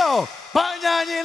lo penyanyi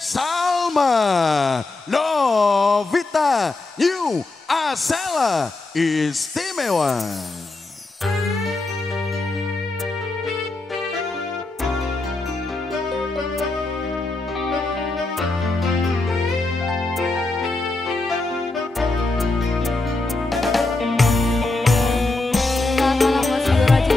Salma Novita New Asela Istimewa.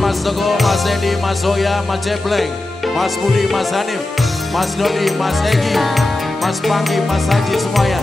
Mas Teguh, Mas Edi, Mas Zoya, Mas Jebleng, Mas Budi, Mas Hanif, Mas Dodi, Mas Egi, Mas Panggi, Mas Haji semuanya.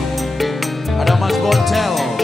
Ada Mas Boncel,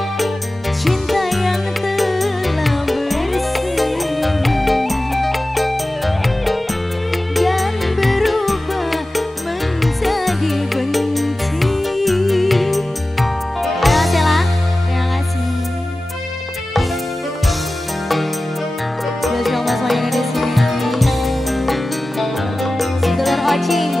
watching.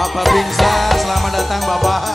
Bapak Binsa, selamat datang Bapak.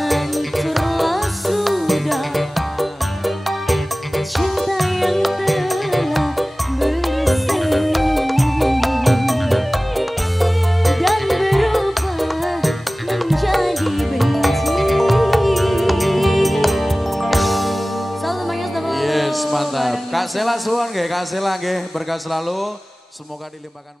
Suwon nggih, Kak Sela nggih, berkah selalu. Semoga dilimpahkan